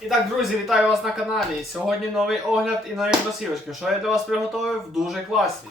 І так, друзі, вітаю вас на каналі. Сьогодні новий огляд і нові кросівочки. Що я для вас приготував? Дуже класні.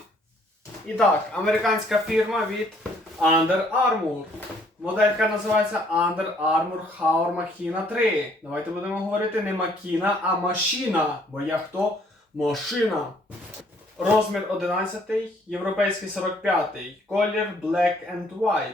І так, американська фірма від Under Armour. Моделька називається Under Armour Hour Machina 3. Давайте будемо говорити не Макіна, а машина. Бо я хто? Машина. Розмір 11, європейський 45, колір Black and White.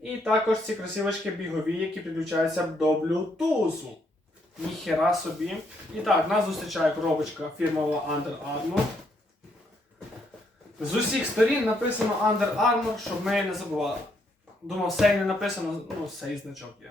І також ці кросівочки бігові, які підключаються до Bluetooth. Ніхера собі. І так, нас зустрічає коробочка фірмова Under Armour. З усіх сторін написано Under Armour, щоб ми не забували. Думав, все і не написано, ну, все і значок є.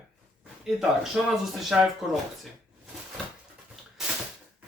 І так, що нас зустрічає в коробці?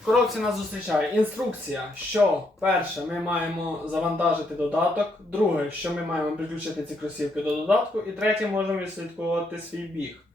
В коробці нас зустрічає інструкція, що перше, ми маємо завантажити додаток, друге, що ми маємо підключити ці кросівки до додатку, і третє, можемо відслідковувати свій біг.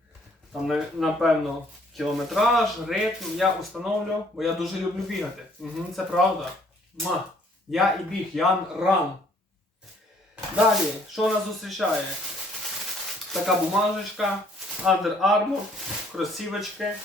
Там, напевно, кілометраж, ритм я установлю, бо я дуже люблю бігати. Угу, це правда. Ма. Я і біг, я ран. Далі, що нас зустрічає? Така бумажечка, Under Armour, кросівочки.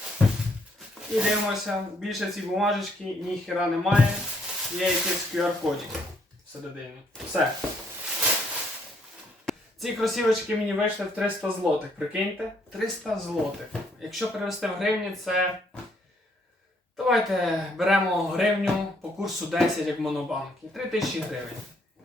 І дивимося, більше ці бумажечки ніхера немає. Є якийсь QR-кодик всередині. Все. Ці кросівочки мені вийшли в 300 злотих. Прикиньте? 300 злотих. Якщо перевести в гривні, це. Давайте беремо гривню по курсу 10 як в монобанки. 3000 гривень.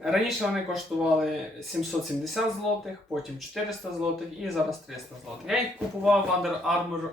Раніше вони коштували 770 злотих, потім 400 злотих і зараз 300 злотих. Я їх купував в Under Armour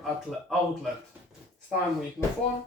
Outlet. Ставимо їх на фон.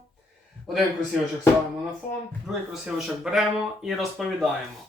Один кросівочок ставимо на фон, другий кросівочок беремо і розповідаємо.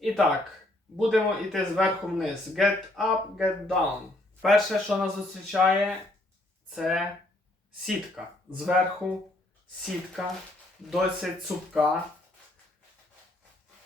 І так, будемо йти зверху вниз. Get up, get down. Перше, що нас зустрічає, це сітка. Зверху сітка, досить цупка.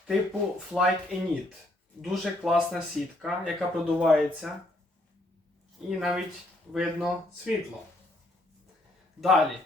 Типу Flight Enit. Дуже класна сітка, яка продувається. І навіть видно світло. Далі.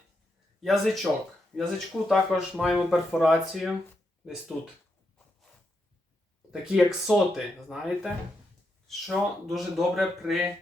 Язичок. В язичку також маємо перфорацію. Десь тут. Такі як соти, знаєте? Що дуже добре при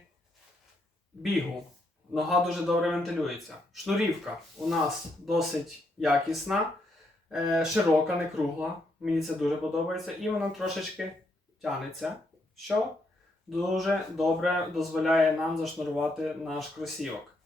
бігу. Нога дуже добре вентилюється. Шнурівка у нас досить якісна, е, широка, не кругла. Мені це дуже подобається. І вона трошечки тянеться, що дуже добре дозволяє нам зашнурувати наш кросівок.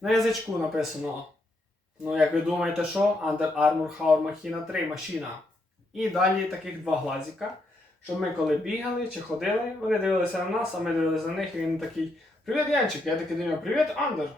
На язичку написано, ну як ви думаєте, що? Under Armour Hour Machina 3 машина. І далі таких два глазіка, щоб ми коли бігали чи ходили, вони дивилися на нас, а ми дивилися на них, і він такий Привіт, Янчик! Я такий до нього, привіт, Андер!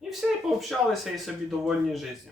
І все, і пообщалися і собі довольні життю.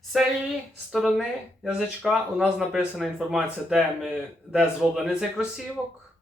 З цієї сторони язичка у нас написана інформація, де, ми, де зроблений цей кросівок,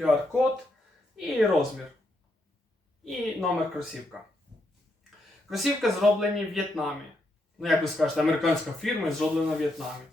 QR-код і розмір. І номер кросівка. Кросівки зроблені в В'єтнамі. Ну, як ви скажете, американська фірма зроблена в В'єтнамі.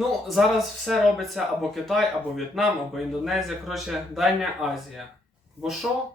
Ну, зараз все робиться або Китай, або В'єтнам, або Індонезія. Коротше, Дальня Азія. Бо що?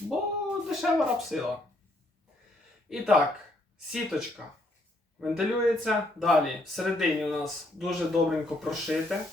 Бо дешева рапсила. І так, сіточка вентилюється. Далі, всередині у нас дуже добренько прошите.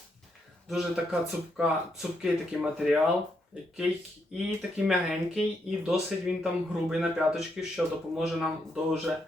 Дуже така цупка, цупкий такий матеріал, який і такий м'ягенький, і досить він там грубий на п'яточки, що допоможе нам дуже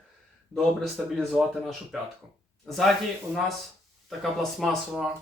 добре стабілізувати нашу п'ятку. Ззаді у нас така пластмасова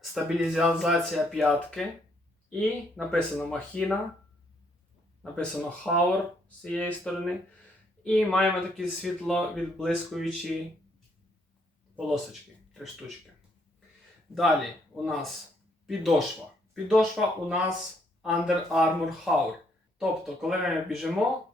стабілізація п'ятки. І написано махіна, написано Хаур з цієї сторони. І маємо такі світло відблискуючі полосочки, три штучки. Далі у нас підошва. Підошва у нас Under Armour Hour. Тобто, коли ми біжимо,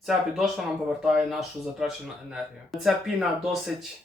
ця підошва нам повертає нашу затрачену енергію. Ця піна досить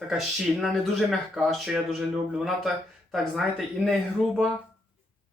така щільна, не дуже м'яка, що я дуже люблю. Вона так, так знаєте, і не груба,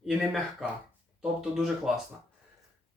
і не м'яка. Тобто дуже класна.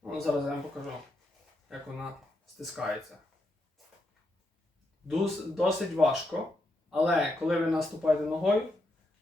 Ну, зараз я вам покажу, як вона стискається. Досить важко, але коли ви наступаєте ногою,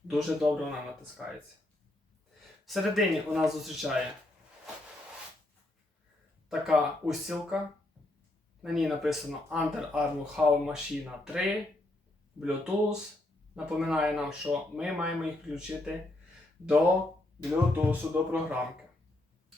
дуже добре вона натискається. Всередині у нас зустрічає така устілка. На ній написано Under Armour How Machine 3, Bluetooth. Напоминає нам, що ми маємо їх включити до Bluetooth, до програмки.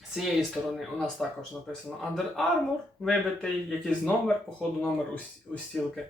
З цієї сторони у нас також написано Under Armour, вибитий якийсь номер, походу номер ус- устілки.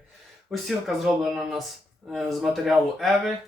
Устілка зроблена у нас е, з матеріалу Еви.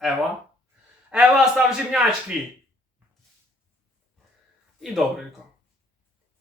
Ева. Ева, став жімнячки! І добренько.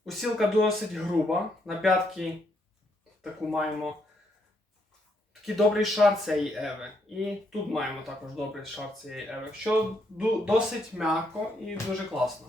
Устілка досить груба. На п'ятки таку маємо. Такий добрий шар цієї Еви. І тут маємо також добрий шар цієї Еви, що досить м'яко і дуже класно.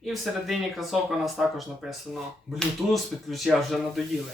І всередині кросовка у нас також написано Bluetooth підключи, а вже надоїли.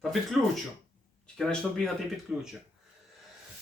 Та підключу. Тільки почну бігати і підключу.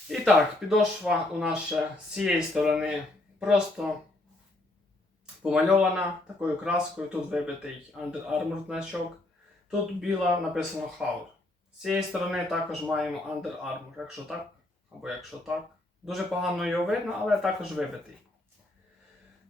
І так, підошва у нас ще з цієї сторони просто помальована такою краскою. Тут вибитий Under Armour значок. Тут біла написано Hour. З цієї сторони також маємо Under Armour, якщо так, або якщо так. Дуже погано його видно, але також вибитий.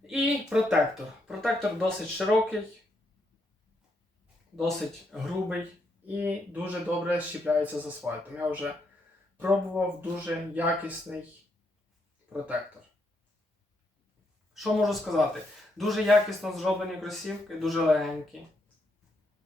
І протектор. Протектор досить широкий, досить грубий і дуже добре щіпляється з асфальтом. Я вже пробував дуже якісний протектор. Що можу сказати? Дуже якісно зроблені кросівки, дуже легенькі.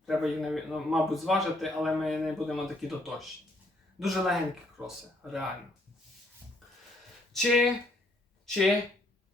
Треба їх, ну, мабуть, зважити, але ми не будемо такі доточні. Дуже легенькі кроси, реально. Чи, чи,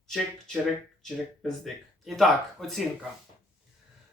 чик, чирик, чирик, пиздик. І так, оцінка.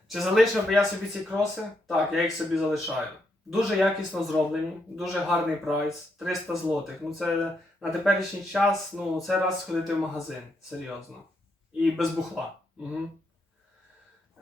Чи залишив би я собі ці кроси? Так, я їх собі залишаю. Дуже якісно зроблені, дуже гарний прайс. 300 злотих. Ну це на теперішній час, ну, це раз сходити в магазин, серйозно. І без бухла. Угу.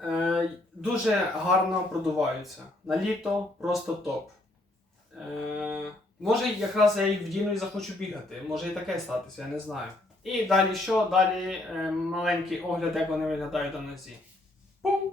Е, дуже гарно продуваються. На літо просто топ. Е, може, якраз я їх вдіну і захочу бігати. Може і таке статися, я не знаю. І далі що? Далі е, маленький огляд, як вони виглядають на нозі. Пум!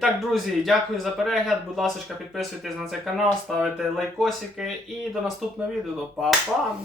Так, друзі, дякую за перегляд. Будь ласка, підписуйтесь на цей канал, ставите лайкосики і до наступного відео. Па-па!